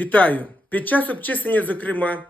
Вітаю! Під час обчислення, зокрема,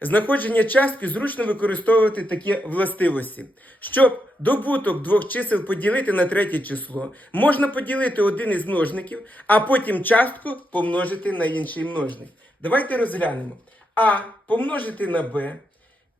знаходження частки зручно використовувати такі властивості. Щоб добуток двох чисел поділити на третє число, можна поділити один із множників, а потім частку помножити на інший множник. Давайте розглянемо. А помножити на Б,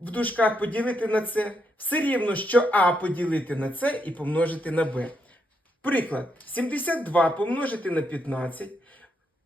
в дужках поділити на С, все рівно, що А поділити на С і помножити на Б. Приклад: 72 помножити на 15.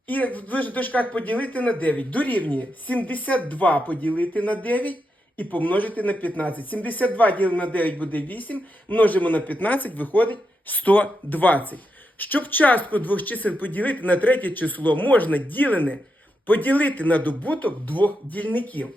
І в дужках поділити на 9 дорівнює 72 поділити на 9 і помножити на 15. 72 ділимо на 9 буде 8, множимо на 15, виходить 120. Щоб частку двох чисел поділити на третє число, можна ділене поділити на добуток двох дільників.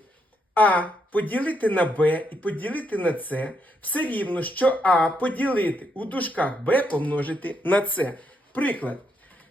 А поділити на Б і поділити на С все рівно, що А поділити у дужках Б помножити на С. Приклад.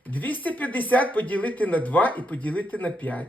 250 поділити на 2 і поділити на 5.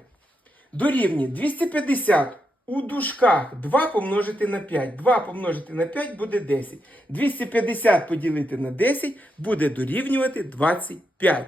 Дорівнює 250 у дужках 2 помножити на 5. 2 помножити на 5 буде 10. 250 поділити на 10 буде дорівнювати 25.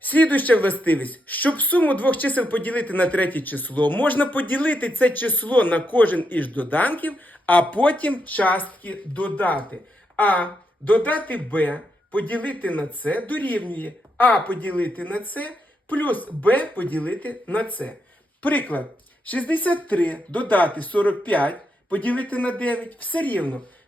Слідуюча властивість. Щоб суму двох чисел поділити на третє число, можна поділити це число на кожен із доданків, а потім частки додати. А додати Б поділити на С дорівнює А поділити на С плюс Б поділити на С. Приклад. 63 додати 45 поділити на 9 все рівно.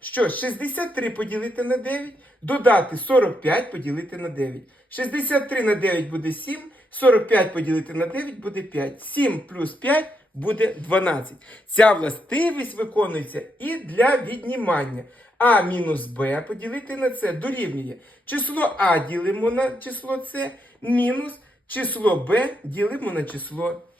Що 63 поділити на 9, додати 45 поділити на 9. 63 на 9 буде 7, 45 поділити на 9 буде 5. 7 плюс 5 буде 12. Ця властивість виконується і для віднімання. А мінус Б поділити на С дорівнює. Число А ділимо на число С, мінус число Б ділимо на число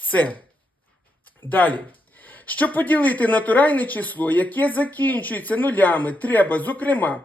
С. Далі. Щоб поділити натуральне число, яке закінчується нулями, треба, зокрема,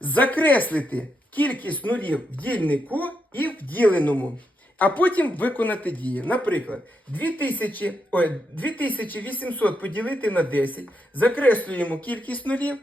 закреслити кількість нулів в дільнику і в діленому, а потім виконати дії. Наприклад, 2000, ой, 2800 поділити на 10, закреслюємо кількість нулів,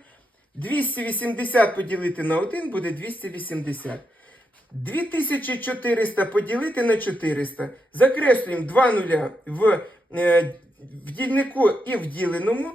280 поділити на 1 буде 280. 2400 поділити на 400. Закреслюємо 2 нуля в, е, в дільнику і в діленому.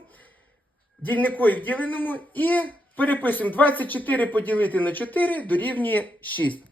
Дільнику і в діленому. І переписуємо 24 поділити на 4 дорівнює 6.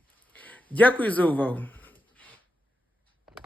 Дякую за увагу.